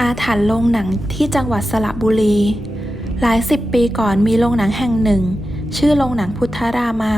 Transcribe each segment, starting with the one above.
อาถรรพ์โรงหนังที่จังหวัดสระบุรี หลายสิบปีก่อนมีโรงหนังแห่งหนึ่ง ชื่อโรงหนังพุทธรามา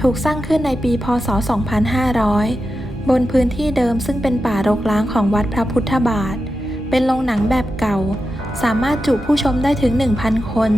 ถูกสร้างขึ้นในปีพศ 2500 บนพื้นที่เดิมซึ่งเป็นป่ารกร้างของวัดพระพุทธบาท เป็นโรงหนังแบบเก่า สามารถจุผู้ชมได้ถึง 1,000 คน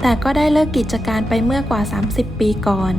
แต่ก็ได้เลิกกิจการไปเมื่อกว่า 30 ปีก่อน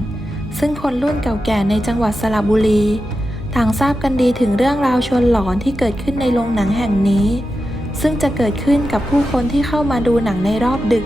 ซึ่งคนรุ่นเก่าแก่ในจังหวัดสระบุรี ต่างทราบกันดีถึงเรื่องราวชวนหลอนที่เกิดขึ้นในโรงหนังแห่งนี้ ซึ่งจะเกิดขึ้นกับผู้คนที่เข้ามาดูหนังในรอบดึก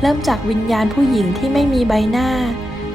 เริ่มจากวิญญาณผู้หญิงที่ไม่มีใบหน้า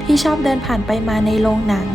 ที่ชอบเดินผ่านไปมาในโรงหนัง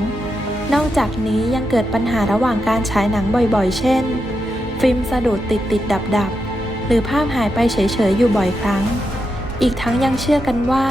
นอกจากนี้ยังเกิดปัญหาระหว่างการฉายหนังบ่อยๆ เช่น ฟิล์มสะดุดติดติดดับดับหรือภาพหายไปเฉยๆอยู่บ่อยครั้ง อีกทั้งยังเชื่อกันว่า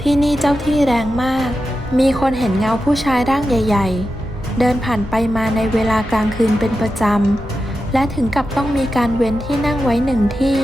ที่นี่เจ้าที่แรงมาก มีคนเห็นเงาผู้ชายร่างใหญ่ ๆ เดินผ่านไปมาในเวลากลางคืนเป็นประจำ และถึงกับต้องมีการเว้นที่นั่งไว้หนึ่งที่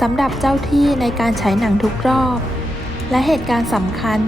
สำหรับเจ้าที่ในการฉายหนังทุกรอบ และเหตุการณ์สำคัญ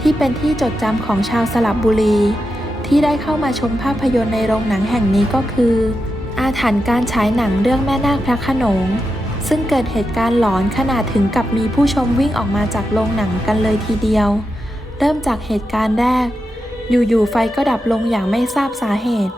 ที่เป็นที่จดจำของชาวสระบุรี ที่ได้เข้ามาชมภาพยนตร์ในโรงหนังแห่งนี้ก็คือ อาถรรพ์การฉายหนังเรื่องแม่นาคพระขนง ซึ่งเกิดเหตุการณ์หลอนขนาดถึงกับมีผู้ชมวิ่งออกมาจากโรงหนังกันเลยทีเดียว เริ่มจากเหตุการณ์แรก อยู่ๆไฟก็ดับลงอย่างไม่ทราบสาเหตุ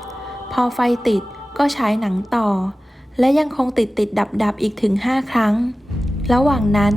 พอไฟติด ก็ฉายหนังต่อ และยังคงติดติดดับดับอีกถึง 5 ครั้ง ระหว่างนั้น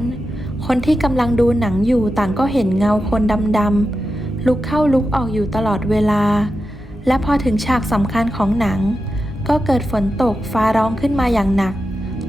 คนที่กำลังดูหนังอยู่ต่างก็เห็นเงาคนดำๆลุกเข้าลุกออกอยู่ตลอดเวลา และพอถึงฉากสำคัญของหนัง ก็เกิดฝนตกฟ้าร้องขึ้นมาอย่างหนัก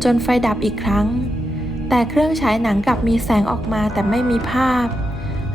จนไฟดับอีกครั้ง แต่เครื่องฉายหนังกลับมีแสงออกมาแต่ไม่มีภาพ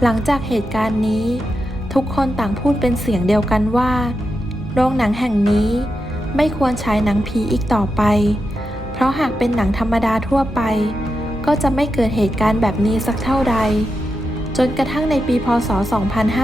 หลังจากเหตุการณ์นี้ ทุกคนต่างพูดเป็นเสียงเดียวกันว่า โรงหนังแห่งนี้ ไม่ควรฉายหนังผีอีกต่อไป เพราะหากเป็นหนังธรรมดาทั่วไป ก็จะไม่เกิดเหตุการณ์แบบนี้สักเท่าใด จนกระทั่งในปีพศ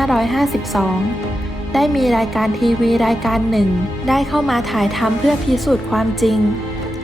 2552 ได้มีรายการทีวีรายการหนึ่ง ได้เข้ามาถ่ายทำเพื่อพิสูจน์ความจริง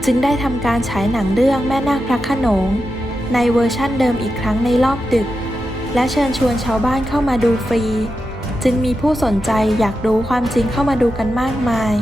จึงได้ทำการฉายหนังเรื่องแม่นาคพระขนง ในเวอร์ชั่นเดิมอีกครั้งในรอบดึก และเชิญชวนชาวบ้านเข้ามาดูฟรี จึงมีผู้สนใจอยากรู้ความจริงเข้ามาดูกันมากมาย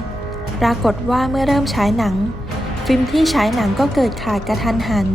ปรากฏว่าเมื่อเริ่มฉายหนัง ฟิล์มที่ฉายหนังก็เกิดขาดกระทันหัน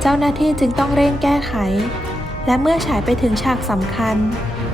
เจ้าหน้าที่จึงต้องเร่งแก้ไข และเมื่อฉายไปถึงฉากสำคัญ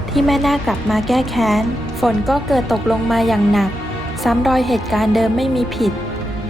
ที่แม่นากลับมาแก้แค้น ฝนก็เกิดตกลงมาอย่างหนัก ซ้ำรอยเหตุการณ์เดิมไม่มีผิด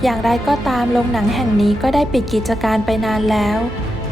อย่างไรก็ตามโรงหนังแห่งนี้ก็ได้ปิดกิจการไปนานแล้ว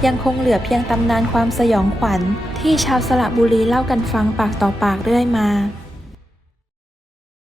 ยังคงเหลือเพียงตำนานความสยองขวัญ ที่ชาวสระบุรีเล่ากันฟังปากต่อปากเรื่อยมา